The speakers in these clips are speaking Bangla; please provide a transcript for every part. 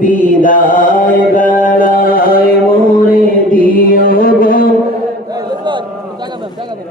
বিদায় বেড়ায় মোরে দিও গো।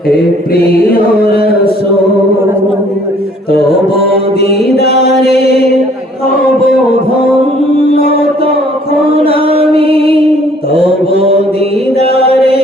হে প্রিয় রসোল, তব দিদারে হব ধন্য তখন আমি। তব দিদারে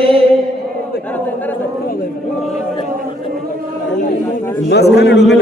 মাঝখানে ঢুকে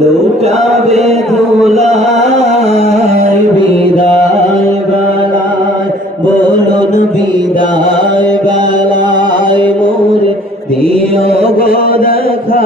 লুটাবে ধুলাই বিদায় বেলায়, বলুন বিদায় বেলায় মোরে দিও দেখা।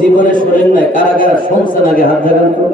জীবনে শোনেন নাই কারা কারা শুনছেন আগে, হাত দেখান তো।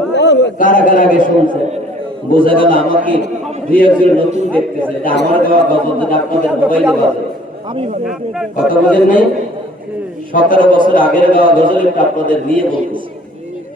কারা কারা আগে শুনছেন। বোঝা গেল আমাকে দুই একজন নতুন দেখতেছে, এটা আমার গাওয়া গজল, যেটা আপনাদের মোবাইলে বাজে। কথা বলেন নাই? সতেরো বছর আগের গাওয়া গজল একটা আপনাদের নিয়ে বলতেছে।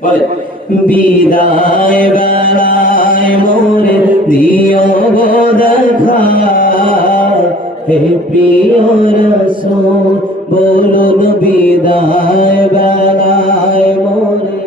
বলে বিদায় বেলায় মোরে দিও গো দেখা হে প্রিয় রসূল, বলুন বিদায় বেলায় মোরে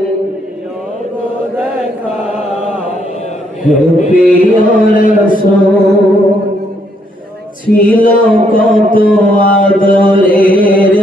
হে প্রিয় রসূল, ছিল কত আদরের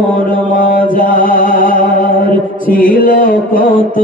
কবর মাজার ছিল কত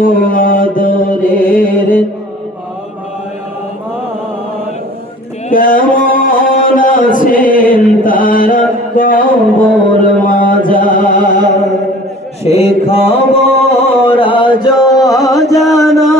আদরের। কেমন আছেন তারা কবর মাজার? সে খবর আজ জানা।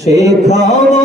সে খবর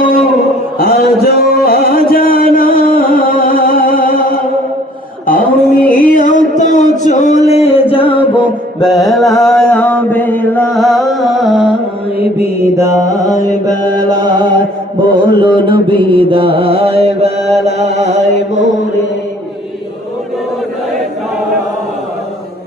যাব বেলায় বেলায়, বিদায়, বেলায়, বলুন বিদায়, বেলায়, মোরে।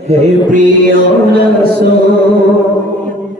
হে প্রিয়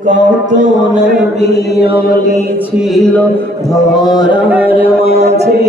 কত নবিয়লি ছিল ধরার মাঝে।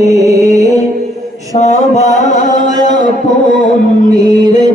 সবাই আপন নিরে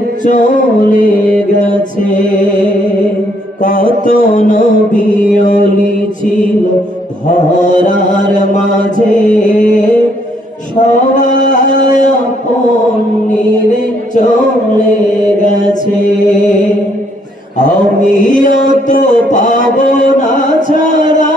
গেছে। কত নবিয়লি ছিল ধরার মাঝে। সবাই চলে গেছে। আমিও তো পাব না ছাড়া।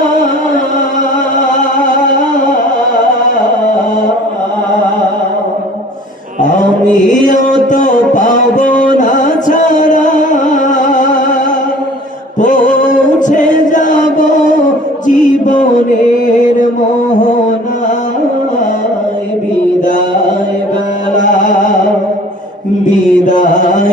আমিও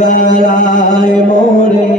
বেলায় মোরে।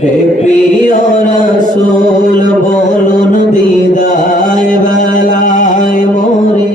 হে প্রিয় রসুল, বলুন বিদায় বেলায় মোরে।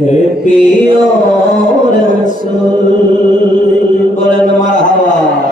হে প্রিয় রসুল, বলেন মার হাওয়া